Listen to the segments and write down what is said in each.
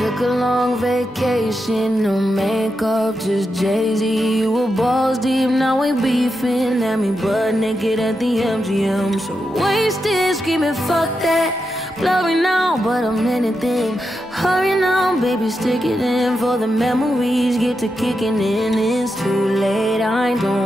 Took a long vacation, no makeup, just Jay Z. You were balls deep, now we beefing. At me butt naked at the MGM. So wasted, screaming, fuck that. Blurry now, but I'm anything. Hurry now, baby, stick it in for the memories. Get to kicking in, it's too late. I don't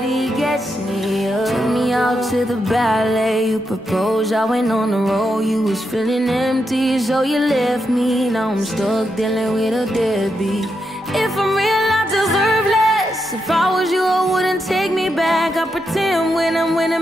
Nobody gets me. Took me out to the ballet. You proposed. I went on the road. You was feeling empty, so you left me. Now I'm stuck dealing with a deadbeat. If I'm real, I deserve less. If I was you, I wouldn't take me back. I pretend when I'm when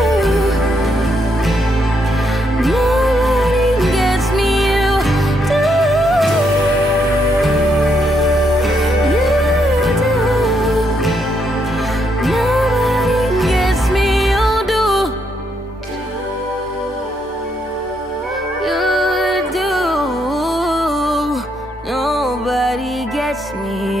gets me,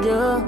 do.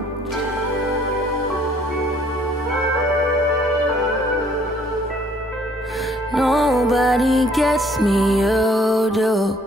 Nobody gets me, do.